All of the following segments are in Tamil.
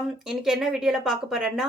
வணக்கம் இன்னைக்கு என்ன வீடியோவில் பார்க்க போகிறேன்னா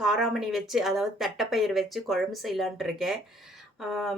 காராமணி வச்சு அதாவது தட்டைப்பயிர் வச்சு குழம்பு செய்யலான் இருக்கேன்.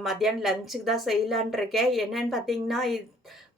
மத்தியானம் லஞ்சுக்கு தான் செய்யலான்ட்டு இருக்கேன். என்னன்னு பார்த்தீங்கன்னா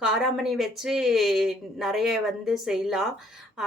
காராமணி வச்சு நிறைய வந்து செய்யலாம்.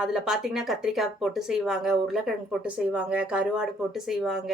அதில் பார்த்திங்கன்னா கத்திரிக்காய் போட்டு செய்வாங்க உருளைக்கிழங்கு போட்டு செய்வாங்க கருவாடு போட்டு செய்வாங்க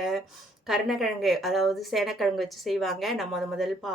கருணக்கிழங்கு அதாவது சேனக்கிழங்கு வச்சு செய்வாங்க. நான் முத முதல் பா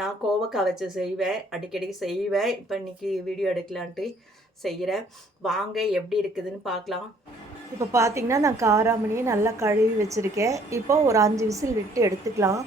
நான் கோவக்காய் வச்சு செய்வேன். அடிக்கடிக்கு செய்வேன். இப்போ இன்னைக்கு வீடியோ எடுக்கலான்ட்டு. செய்கிறேன் வாங்க எப்படி இருக்குதுன்னு பார்க்கலாம். இப்போ பார்த்தீங்கன்னா நான் காராமணியை நல்லா கழுவி வச்சுருக்கேன். இப்போ ஒரு அஞ்சு விசில் விட்டு எடுத்துக்கலாம்.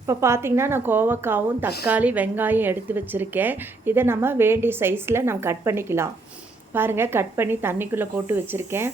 இப்போ பார்த்தீங்கன்னா நான் கோவக்காவும் தக்காளி வெங்காயம் எடுத்து வச்சுருக்கேன். இதை நம்ம வேண்டிய சைஸில் நம்ம கட் பண்ணிக்கலாம். பாருங்கள் கட் பண்ணி தண்ணிக்குள்ளே போட்டு வச்சுருக்கேன்.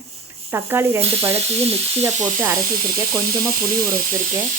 தக்காளி ரெண்டு பழத்தையும் மிக்சியில் போட்டு அரைச்சி வச்சுருக்கேன். கொஞ்சமாக புளி ஊற வச்சுருக்கேன்.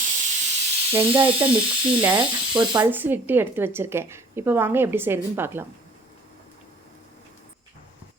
வெங்காயத்தை மிக்சியில் ஒரு பல்ஸ் விட்டு எடுத்து வச்சுருக்கேன். இப்போ வாங்க எப்படி செய்கிறதுன்னு பார்க்கலாம்.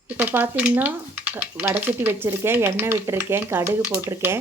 இப்போ பார்த்தீங்கன்னா க- வடைச்சட்டி வச்சுருக்கேன் எண்ணெய் விட்டுருக்கேன் கடுகு போட்டிருக்கேன்.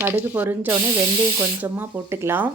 கடுகு பொரிஞ்சோடனே வெந்தயம் கொஞ்சமாக போட்டுக்கலாம்.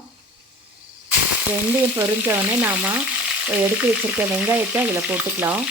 வெந்தயம் பொரிஞ்சோடனே நாம் எடுத்து வச்சுருக்க வெங்காயத்தை அதில் போட்டுக்கலாம்.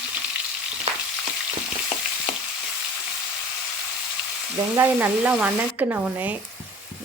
வெங்காயம் நல்லா வணக்கினவுடனே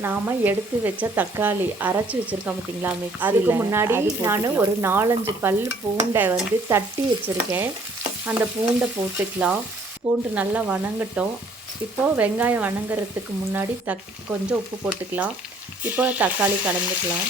நாம் எடுத்து வச்ச தக்காளி அரைச்சி வச்சுருக்கோம் பார்த்தீங்களா மிக்ஸி அதுக்கு முன்னாடி நான் ஒரு நாலஞ்சு பல் பூண்டை வந்து தட்டி வச்சுருக்கேன். அந்த பூண்டை போட்டுக்கலாம். பூண்டு நல்லா வணங்கட்டும். இப்போது வெங்காயம் வணங்குறதுக்கு முன்னாடி தக் கொஞ்சம் உப்பு போட்டுக்கலாம். இப்போ தக்காளி கலந்துக்கலாம்.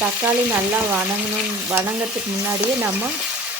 தக்காளி நல்லா வணங்கணும் வணங்கிறதுக்கு முன்னாடியே நம்ம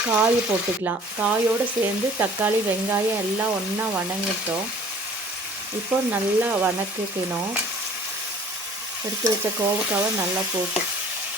காய் போட்டுக்கலாம். காயோடு சேர்ந்து தக்காளி வெங்காயம் எல்லாம் ஒன்றா வணங்கட்டும். இப்போ நல்லா வணக்கிக்கணும். எடுத்து வச்ச கோவக்காவை நல்லா போட்டு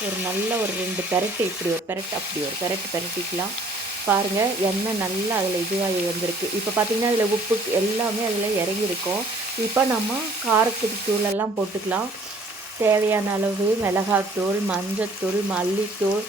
ஒரு நல்ல ஒரு ரெண்டு பெரட்டு இப்படி ஒரு பெரட்டு அப்படி ஒரு பெரட்டு பெரட்டிக்கலாம். பாருங்கள் எண்ணெய் நல்லா அதில் இதுவாகி வந்திருக்கு. இப்போ பார்த்திங்கன்னா அதில் உப்பு எல்லாமே அதில் இறங்கியிருக்கும். இப்போ நம்ம காரத்துக்கு தூளெல்லாம் போட்டுக்கலாம். தேவையான அளவு மிளகாத்தூள் மஞ்சத்தூள் மல்லித்தூள்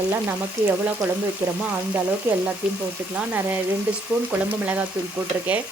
எல்லாம் நமக்கு எவ்வளோ குழம்பு வைக்கிறோமோ அந்த அளவுக்கு எல்லாத்தையும் போட்டுக்கலாம். நான் ரெண்டு ஸ்பூன் குழம்பு மிளகாத்தூள் போட்டிருக்கேன்.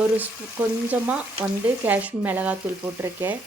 ஒரு கொஞ்சமாக வந்து காஷ்மீர் மிளகாத்தூள் போட்டிருக்கேன்.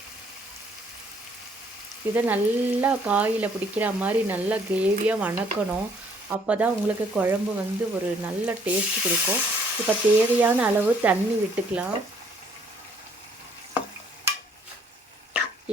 இதை நல்லா காயில் பிடிக்கிற மாதிரி நல்லா கிரேவியாக வணக்கணும். அப்போ தான் உங்களுக்கு குழம்பு வந்து ஒரு நல்ல டேஸ்ட் கொடுக்கும். இப்போ தேவையான அளவு தண்ணி விட்டுக்கலாம்.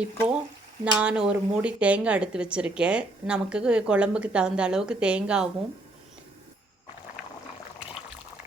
இப்போது நான் ஒரு மூடி தேங்காய் எடுத்து வச்சுருக்கேன். நமக்கு குழம்புக்கு தகுந்த அளவுக்கு தேங்காவும்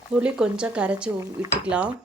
புளி கொஞ்சம் கரைச்சி விட்டுக்கலாம்.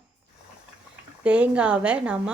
தேங்காவை நம்ம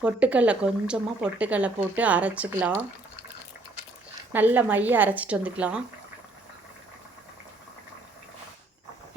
பொட்டுக்கடலை கொஞ்சமாக பொட்டுக்கடலை போட்டு அரைச்சிக்கலாம். நல்ல மைய அரைச்சிட்டு வந்துக்கலாம்.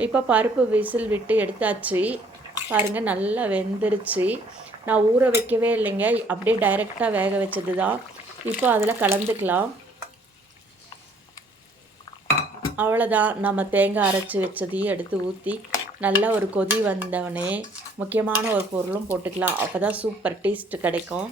இப்போ பருப்பு விசில் விட்டு எடுத்தாச்சு. பாருங்கள் நல்லா வெந்துருச்சு. நான் ஊற வைக்கவே இல்லைங்க. அப்படியே டைரெக்டாக வேக வச்சது தான். இப்போ அதில் கலந்துக்கலாம். அவ்வளோதான் நம்ம தேங்காய் அரைச்சி வச்சதையும் எடுத்து ஊற்றி நல்லா ஒரு கொதி வந்தவனே முக்கியமான ஒரு பொருளும் போட்டுக்கலாம். அப்போ தான் சூப்பர் டேஸ்ட் கிடைக்கும்.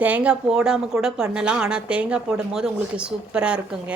தேங்காய் போடாமல் கூட பண்ணலாம். ஆனால் தேங்காய் போடும் போது உங்களுக்கு சூப்பராக இருக்குங்க.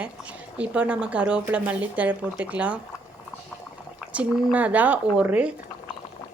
இப்போ நம்ம கருவேப்பிலை மல்லித்தழை போட்டுக்கலாம். சின்னதாக ஒரு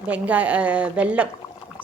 வெங்காய அஹ், வெல்லம்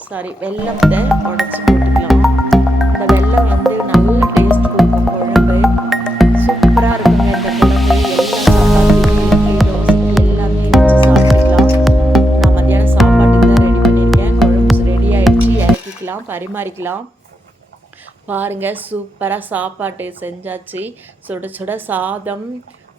சாரி வெல்லத்தை உடச்சி போட்டுக்கலாம். இந்த வெல்லம் வந்து பரிமாறிக்கலாம் பாருங்க சூப்பராக சாப்பாட்டு செஞ்சாச்சு. சுட சுட சாதம்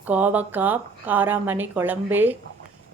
கோவக்காய் காராமணி குழம்பு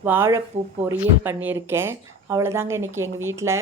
வாழைப்பூ பொரியல் பண்ணியிருக்கேன். அவ்வளோதாங்க இன்னைக்கு எங்கள் வீட்டில்.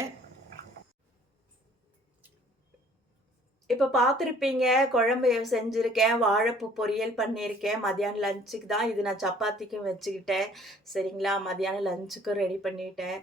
இப்போ பார்த்துருப்பீங்க குழம்பு செஞ்சுருக்கேன் வாழைப்பூ பொரியல் பண்ணியிருக்கேன் மதியானம் லஞ்சுக்கு தான் இது நான் சப்பாத்திக்கும் வச்சுக்கிட்டேன். சரிங்களா? மதியானம் லஞ்சுக்கும் ரெடி பண்ணிட்டேன்.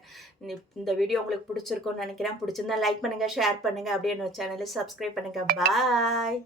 இந்த- வீடியோ உங்களுக்கு பிடிச்சிருக்கும்னு நினைக்கிறேன். பிடிச்சிருந்தா லைக் பண்ணுங்கள் ஷேர் பண்ணுங்கள் அப்படியே என்னோட சேனலை சப்ஸ்கிரைப் பண்ணுங்கள் பாய்